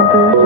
and booze.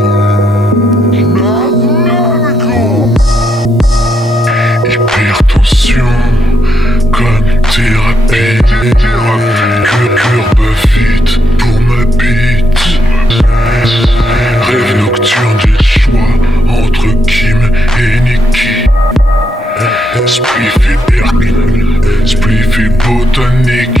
Spliff et botanique.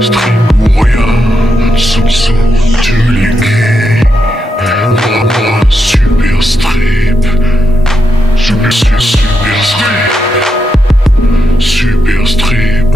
String ou rien, du légué. Moi, moi, super strip. Super, super, super strip. Super strip.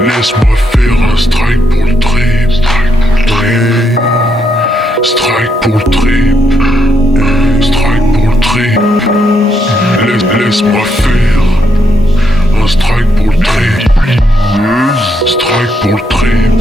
Laisse-moi faire un strike pour le trip. Strike pour le trip. Strike pour le trip. Laisse-moi faire un strike pour le trip. Strike pour le trip.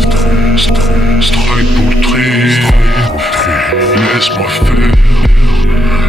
St- Strike pour le trip. Laisse-moi faire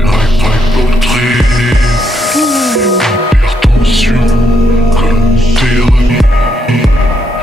un strike pour le trip. Hypertension comme thérapie.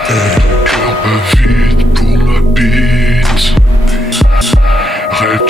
Ton cœur bat vite pour ma bite. Rêve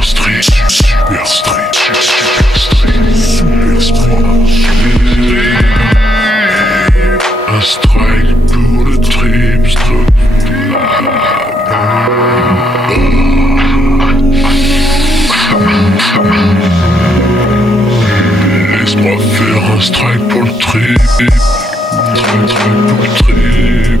faire un strike pour le trip. Strike, strike pour le trip.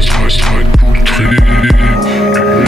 Strike, strike pour le trip.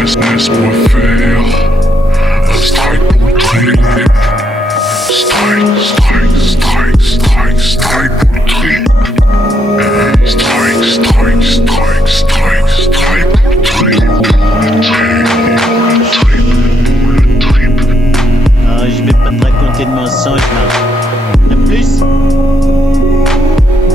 Laisse, laisse-moi faire un strike pour le trip. Strike, strike,